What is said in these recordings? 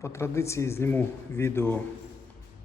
По традиції зніму відео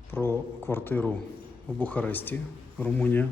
про квартиру в Бухаресті, Румунія.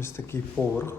Ось такий поверх,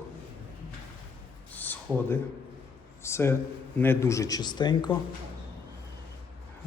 сходи. Все не дуже чистенько.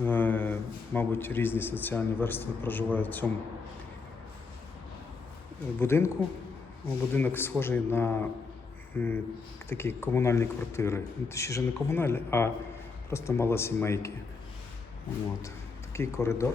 Е, мабуть, різні соціальні верстви проживають в цьому будинку. Будинок схожий на такі комунальні квартири. Точніше, не комунальні, а просто малосімейки. От. Такий коридор.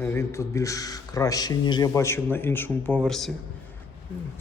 Е, Він тут більш кращий, ніж я бачив на іншому поверсі.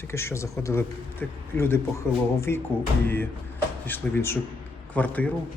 Тільки що заходили люди похилого віку і пішли в іншу квартиру.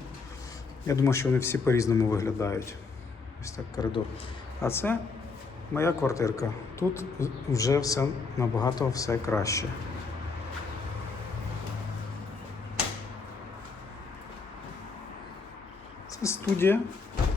Я думаю, що вони всі по-різному виглядають. Ось так коридор. А це моя квартирка. Тут вже все набагато все краще. Це студія,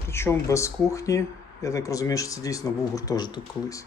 причому без кухні. Я так розумію, що це дійсно був гуртожиток колись.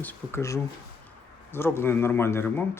Ось покажу. Зроблений нормальний ремонт.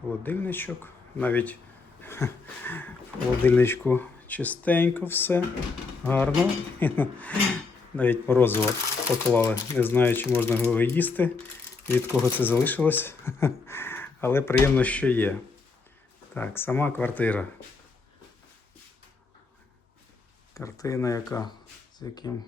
Холодильничок. Навіть холодильничку чистенько все, гарно. Навіть морозиво поклали. Не знаю, чи можна його їсти, від кого це залишилось. Але приємно, що є. Так, сама квартира. Картина, яка з яким,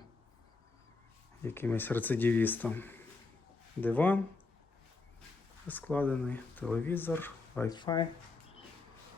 якимось рецидивістом. Диван складений, телевізор, Wi-Fi,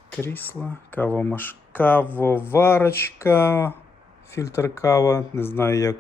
крісло, кавомаш... кавоварочка, фільтр кава. Не знаю, як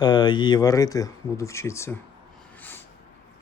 е, її варити, буду вчитися.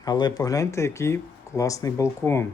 Але погляньте, який класний балкон.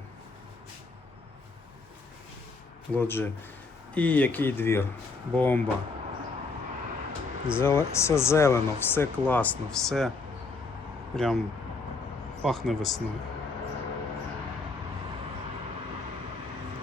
Лоджі. І який двір. Бомба. Зеле... Все зелено, все класно, все прям пахне весною.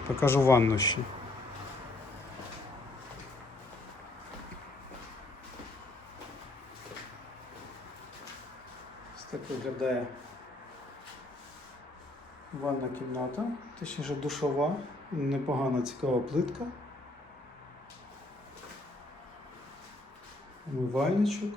Покажу ванну ще. Ось так виглядає ванна кімната, точніше душова, непогана цікава плитка. Умивальничок,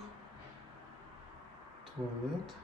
туалет.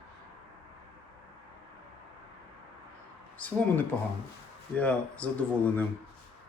В цілому непогано. Я задоволений,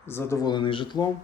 задоволений житлом.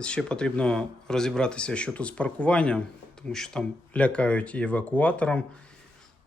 Ще потрібно розібратися, що тут з паркуванням, тому що там лякають і евакуатором.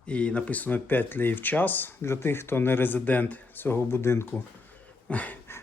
І написано 5 лей в час для тих, хто не резидент цього будинку.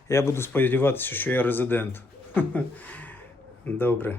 Я буду сподіватися, що я резидент. Добре.